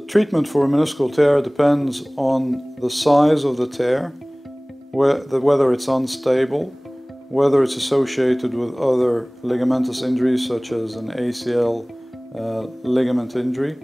treatment for a meniscal tear depends on the size of the tear, whether it's unstable, whether it's associated with other ligamentous injuries such as an ACL uh, ligament injury,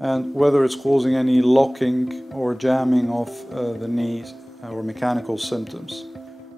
and whether it's causing any locking or jamming of uh, the knees or mechanical symptoms.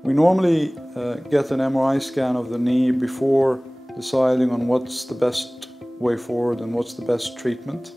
We normally uh, get an MRI scan of the knee before deciding on what's the best way forward and what's the best treatment.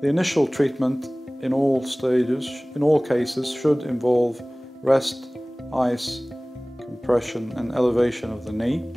The initial treatment in all stages, in all cases, should involve rest, ice, compression, and elevation of the knee.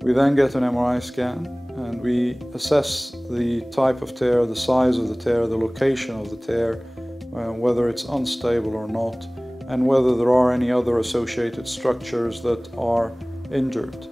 We then get an MRI scan and we assess the type of tear, the size of the tear, the location of the tear, uh, whether it's unstable or not, and whether there are any other associated structures that are injured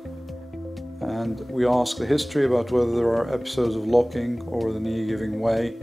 and we ask the history about whether there are episodes of locking or the knee giving way.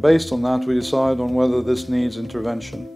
Based on that, we decide on whether this needs intervention.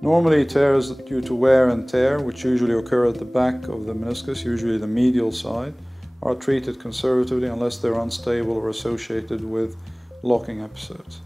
Normally, tears due to wear and tear, which usually occur at the back of the meniscus, usually the medial side, are treated conservatively unless they're unstable or associated with locking episodes.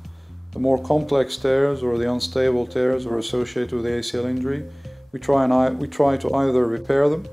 The more complex tears or the unstable tears are associated with the ACL injury, we try, and we try to either repair them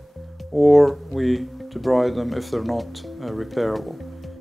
or we debride them if they're not uh, repairable.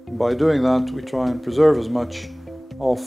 And by doing that, we try and preserve as much of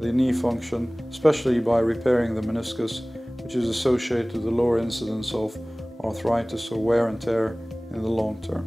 the knee function, especially by repairing the meniscus, which is associated with the lower incidence of arthritis or wear and tear in the long term.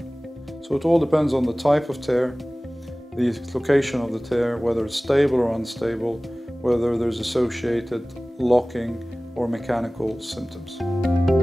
So it all depends on the type of tear, the location of the tear, whether it's stable or unstable, whether there's associated locking or mechanical symptoms.